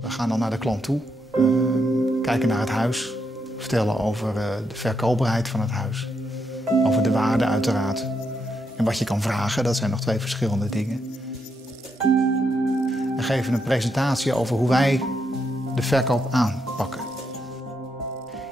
We gaan dan naar de klant toe, uh, kijken naar het huis, vertellen over uh, de verkoopbaarheid van het huis, over de waarde uiteraard. En wat je kan vragen, dat zijn nog twee verschillende dingen. En geven een presentatie over hoe wij de verkoop aanpakken.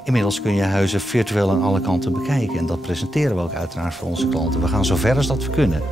Inmiddels kun je huizen virtueel aan alle kanten bekijken. En dat presenteren we ook uiteraard voor onze klanten. We gaan zo ver als dat we kunnen.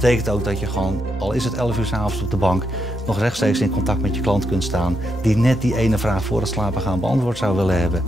Betekent ook dat je gewoon, al is het 11 uur s avonds op de bank, nog rechtstreeks in contact met je klant kunt staan. Die net die ene vraag voor het slapen gaan beantwoord zou willen hebben.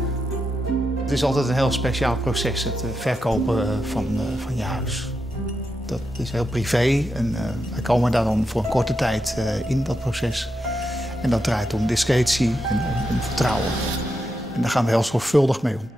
Het is altijd een heel speciaal proces, het verkopen van, van je huis. Dat is heel privé en uh, wij komen daar dan voor een korte tijd in dat proces. En dat draait om discretie en om, om vertrouwen. En daar gaan we heel zorgvuldig mee om.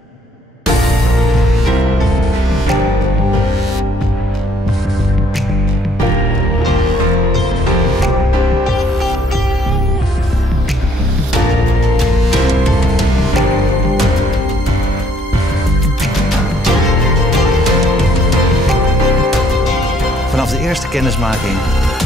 Vanaf de eerste kennismaking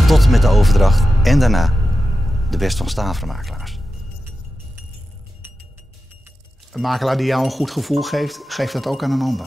tot met de overdracht en daarna de best van Stavermakelaars. Een makelaar die jou een goed gevoel geeft, geeft dat ook aan een ander.